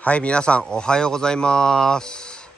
はい皆さんおはようございます。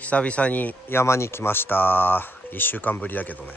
久々に山に来ました。1週間ぶりだけどね。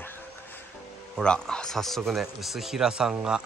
ほら早速ね薄平さんが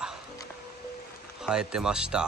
生えてました。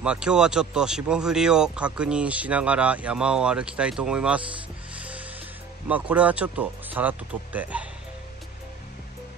まあ今日はちょっと霜降りを確認しながら山を歩きたいと思います。まあこれはちょっとさらっと取って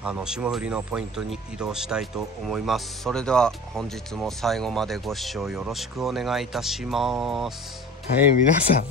あの霜降りのポイントに移動したいと思います。それでは本日も最後までご視聴よろしくお願いいたします。はい皆さん。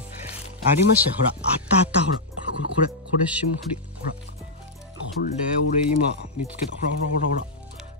ありました。ほらあったあった。ほらこれこれこれ霜降り。ほら。これ俺今見つけた。ほらほらほらほら。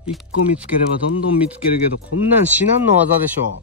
1個見つければどんどん見つけるけどこんなん至難の技でしょ。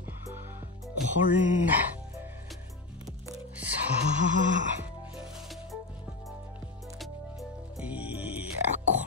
こんな。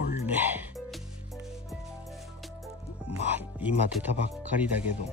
これまあ今出たばっかりだけど。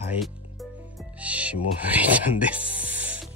はい。霜降りちゃんです。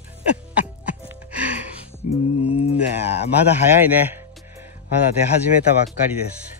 んまだ早いね。まだ出始めたばっかりです。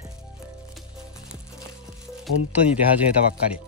本当に出始めたばっかり。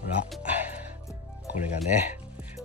ほら。これがね。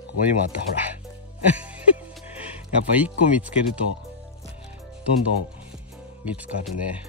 ここにもあったほら。やっぱ1個見つけるとどんどん見つかるね。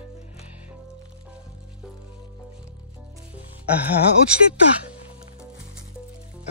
ああ落ちてった。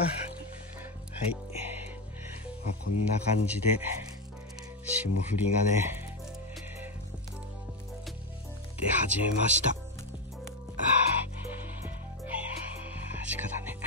あはい、まあ、こんな感じで霜降りがね出始めました。あ仕方ね。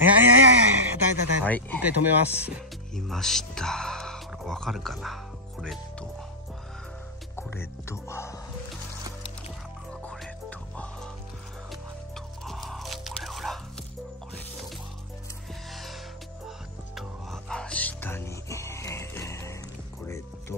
いやいやいやいやだいだいだい、はい、一回止めます。いました。ほらわかるかな？これ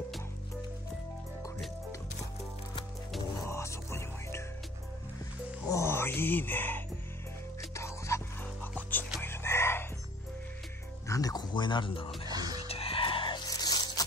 とこれとおおあそこにもいる。おおいいね。双子だ。あこっちにもいるね。なんで小声になるんだろうねこれ見て。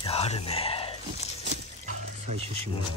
いやあるね。採取します。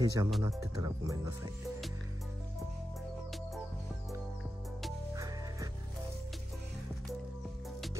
手邪魔なってたらごめんなさい。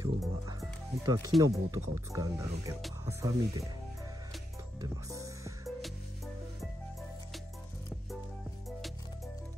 今日は本当は木の棒とかを使うんだろうけどハサミで取ってます。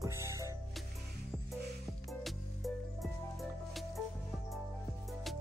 よし。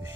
よし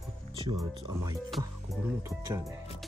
こっちはあまあいいか。ここも取っちゃうね。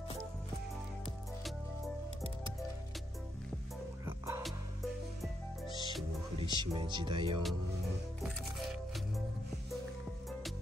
しめじだよ、う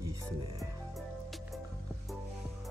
ん、いいっすね。は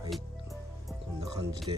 い。こんな感じで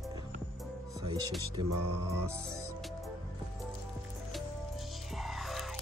採取してます。いや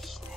いいね。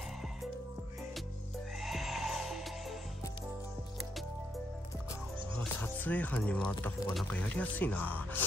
撮影班に回った方がなんかやりやすいな。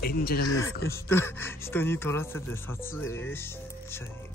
演者じゃないですか。人人に撮らせて撮影者に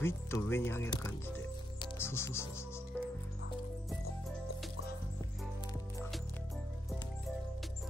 グイッと上に上げる感じで。そうそうそうそう。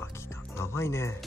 あ来た。長いね。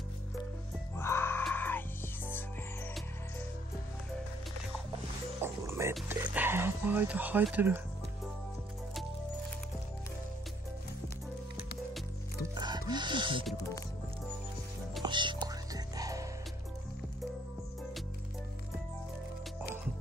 わあいいっすね。でここ埋めてやばいで生えてる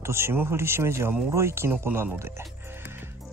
と霜降りしめじは脆いキノコなので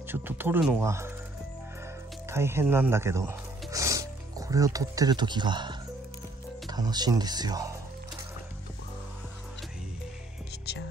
ちょっと取るのが大変なんだけどこれを取ってる時が楽しいんですよ。来ちゃう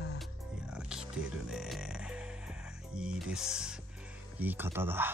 いや来てるね。いいです。いい方だ。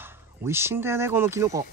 美味しいんだよねこのキノコ。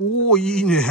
おおいいね。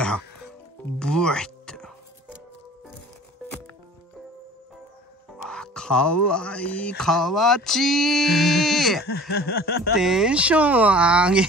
ブワイっかわいい、かわちい。テンション上げ。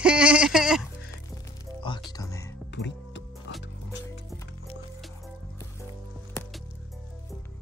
あ来たね。ポリッと。あでも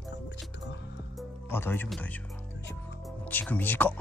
あ折れちゃったか？あ大丈夫大丈夫。大丈夫。軸短。っ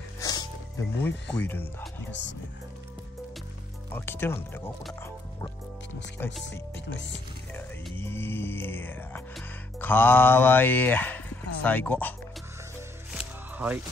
でもう一個いるんだ。いるっすね。あ来てるんだよこれ。ほら来てます来てはいますはいはいいやいいかわいい最高。はい。よ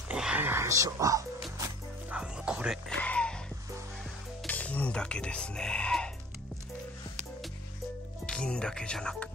いしょ。これ。金だけですね。銀だけじゃなく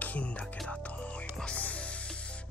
金だけだと思います。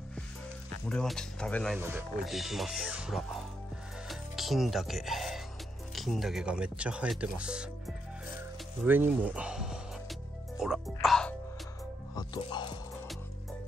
俺はちょっと食べないので置いていきます。ほら。金だけ。金だけがめっちゃ生えてます。上にもほら。あとこ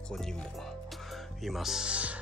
こにも。います。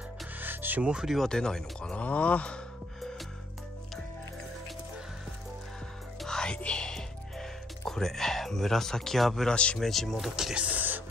霜降りは出ないのかな？はい。これ紫油しめじもどきです。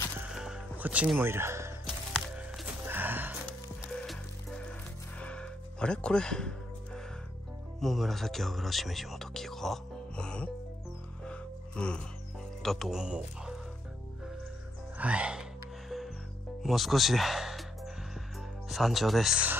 こっちにもいる。あれ？これ？もう紫油しめじもどきか？うん？うん。だと思う。はい。もう少しで。山頂です。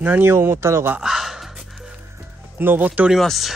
何を思ったのか登っております、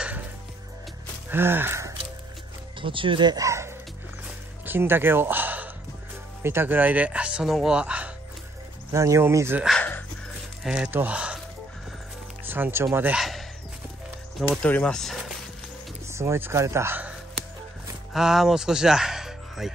はあ途中で金岳を見たぐらいでその後は何を見ずえーと山頂まで登っております。すごい疲れた。あーもう少しだ。はい。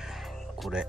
これ。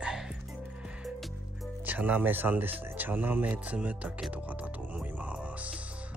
茶なめさんですね。茶なめつむたけとかだと思います。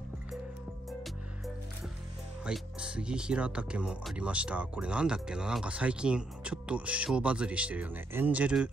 はい杉平岳もありました。これなんだっけな？なんか最近ちょっと小バズりしてるよね。エンジェル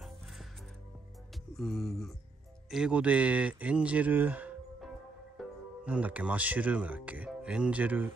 うん英語でエンジェルなんだっけ？マッシュルームだっけ？エンジェル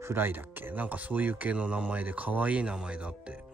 フライだっけ？なんかそういう系の名前で可愛い名前だって。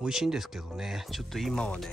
美味しいんですけどね。ちょっと今はね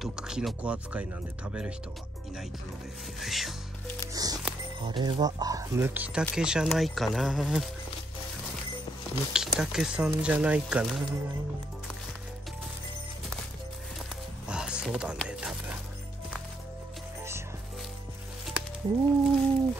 毒キノコ扱いなんで食べる人はいないので。よいしょ。あれはムキタケじゃないかな。ムキタケさんじゃないかな。あそうだね多分。おー。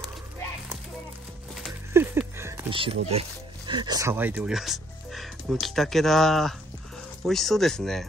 後ろで 騒いでおります。ムキタケだ美味しそうですね。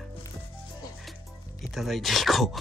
いただいていこ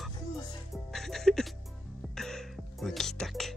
う。ムキタケ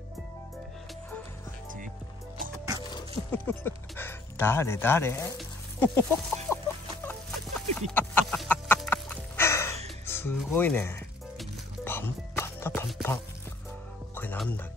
誰誰？すごいね。パンパンだパンパン。これなんだっけ？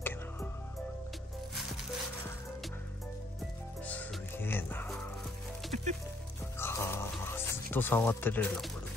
と触ってれるなこれ。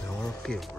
柔らけえよこ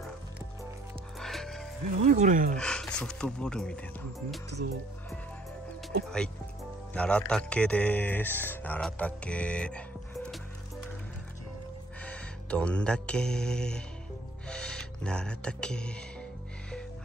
え何これ？れソフトボールみたいな。本当だはい。奈良竹です。奈良竹どんだけ？奈良竹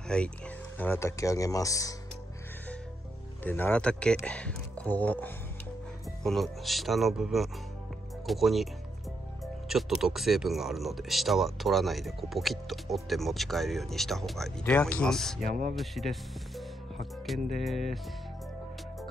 はい。奈良竹あげます。で奈良竹こうこの下の部分ここにちょっと毒成分があるので下は取らないでこうポキッと折って持ち帰るようにした方がいいと思います。山伏です。発見です。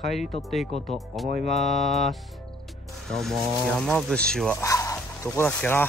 帰り取っていこうと思います。どうも。山伏はどこだっけな。よ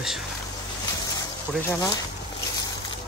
いしょ。これじゃない？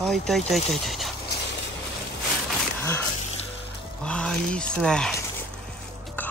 あいたいたいたいたいた。あわあいいっすね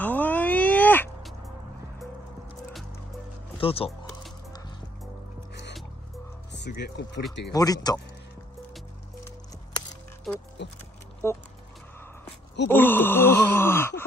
かわいい。どうぞ。すげえ。ポリってボリッと。おボリッと。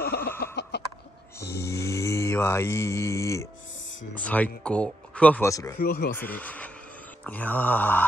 いいわいい最高。ふわふわする。ふわふわする。いや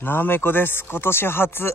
ー、なめこです。今年初、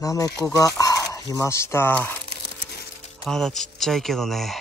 なめこがいました。まだちっちゃいけどね。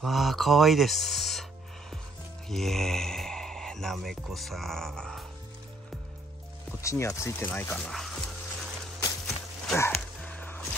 わあ、かわいいです。イエーイ、なめこさん。こっちにはついてないかな。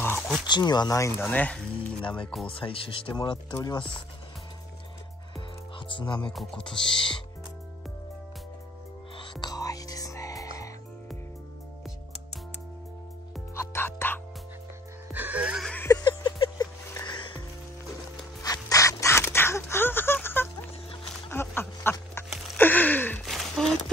あこっちにはないんだねいいなめこを採取してもらっております初なめこ今年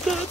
ったあっ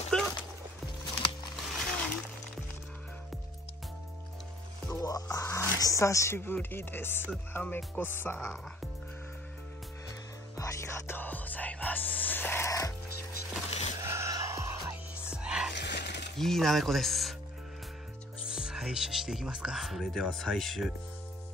たうわー久しぶりですなめこさん。ありがとうございます。いいです。ねいいなめこです採取していきますか。それでは採取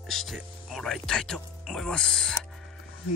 してもらいたいと思います。う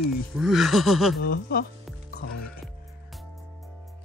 わかわいい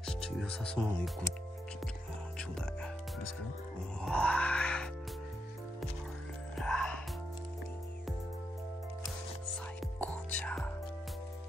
ちょっと良さそうなの一個ちょっとちょうだい。ですか？うわ最高じゃ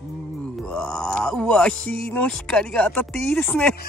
ん。うわうわ日の光が当たっていいですね。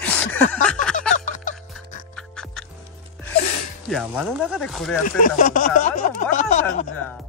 山の中でこれやってんだもんさ。あのバカなんじゃん。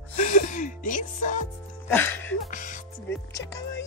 めっちゃ可愛い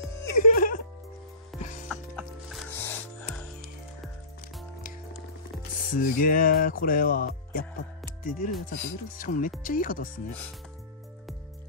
すげえこれは。やっぱ出てるやつは出てる。しかもめっちゃいい方っすね。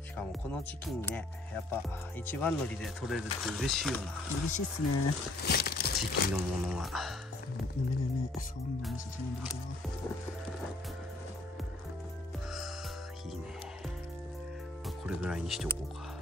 しかもこの時期にねやっぱ一番乗りで取れるって嬉しいよな。嬉しいっすね。時期のものがぬめぬめそんなに進んでるいいね、まあこれぐらいにしておこうか。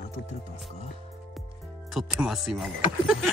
あ撮ってるんですか？撮ってます今も。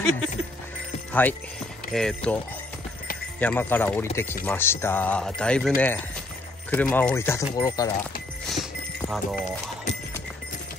はいえーと山から降りてきました。だいぶね車を置いたところからあの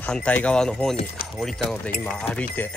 反対側の方に降りたので今歩いて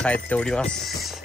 帰っております。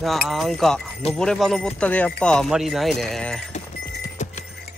なんか登れば登ったでやっぱあまりないね。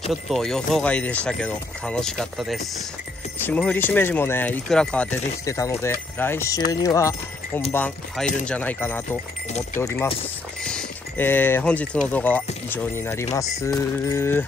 ちょっと予想外でしたけど楽しかったです。霜降りしめじもねいくらか出てきてたので来週には本番入るんじゃないかなと思っております。えー本日の動画は以上になります。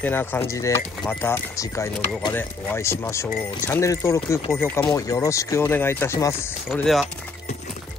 てな感じでまた次回の動画でお会いしましょう。チャンネル登録高評価もよろしくお願いいたします。それでは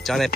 じゃあね。